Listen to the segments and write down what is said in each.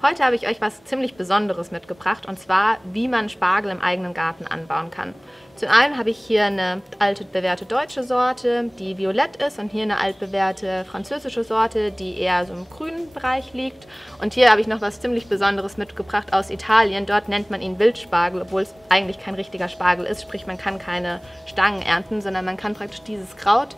Heute habe ich euch was ziemlich Besonderes mitgebracht und zwar, wie man Spargel im eigenen Garten anbauen kann. Zum einen habe ich hier eine alte bewährte deutsche Sorte, die violett ist und hier eine altbewährte französische Sorte, die eher so im grünen Bereich liegt. Und hier habe ich noch was ziemlich Besonderes mitgebracht aus Italien. Dort nennt man ihn Wildspargel, obwohl es eigentlich kein richtiger Spargel ist, sprich man kann keine Stangen ernten, sondern man kann praktisch dieses Kraut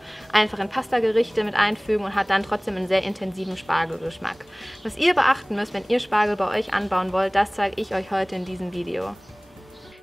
einfach in Pastagerichte mit einfügen und hat dann trotzdem einen sehr intensiven Spargelgeschmack. Was ihr beachten müsst, wenn ihr Spargel bei euch anbauen wollt, das zeige ich euch heute in diesem Video.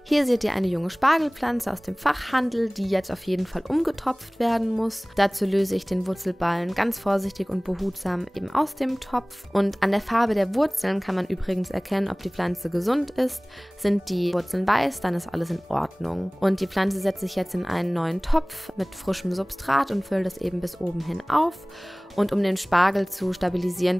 Hier seht ihr eine junge Spargelpflanze aus dem Fachhandel, die jetzt auf jeden Fall umgetopft werden muss. Dazu löse ich den Wurzelballen ganz vorsichtig und behutsam eben aus dem Topf. Und an der Farbe der Wurzeln kann man übrigens erkennen, ob die Pflanze gesund ist. Sind die Wurzeln weiß, dann ist alles in Ordnung. Und die Pflanze setze ich jetzt in einen neuen Topf mit frischem Substrat und fülle das eben bis oben hin auf. Und um den Spargel zu stabilisieren,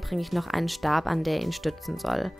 bringe ich noch einen Stab an, der ihn stützen soll.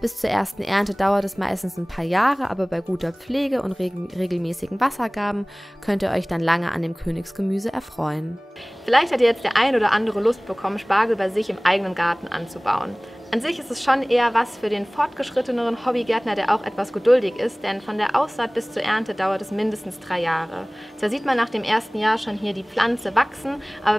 Bis zur ersten Ernte dauert es meistens ein paar Jahre, aber bei guter Pflege und regelmäßigen Wassergaben könnt ihr euch dann lange an dem Königsgemüse erfreuen. Vielleicht hat jetzt der ein oder andere Lust bekommen, Spargel bei sich im eigenen Garten anzubauen. An sich ist es schon eher was für den fortgeschritteneren Hobbygärtner, der auch etwas geduldig ist, denn von der Aussaat bis zur Ernte dauert es mindestens drei Jahre. Zwar sieht man nach dem ersten Jahr schon hier die Pflanze wachsen, aber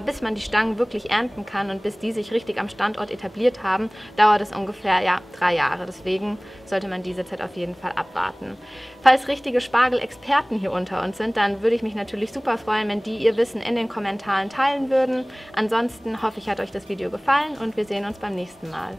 bis man die Stangen wirklich ernten kann und bis die sich richtig am Standort etabliert haben, dauert es ungefähr ja, drei Jahre. Deswegen sollte man diese Zeit auf jeden Fall abwarten. Falls richtige Spargelexperten hier unter uns sind, dann würde ich mich natürlich super freuen, wenn die ihr Wissen in den Kommentaren teilen würden. Ansonsten hoffe ich, hat euch das Video gefallen und wir sehen uns beim nächsten Mal.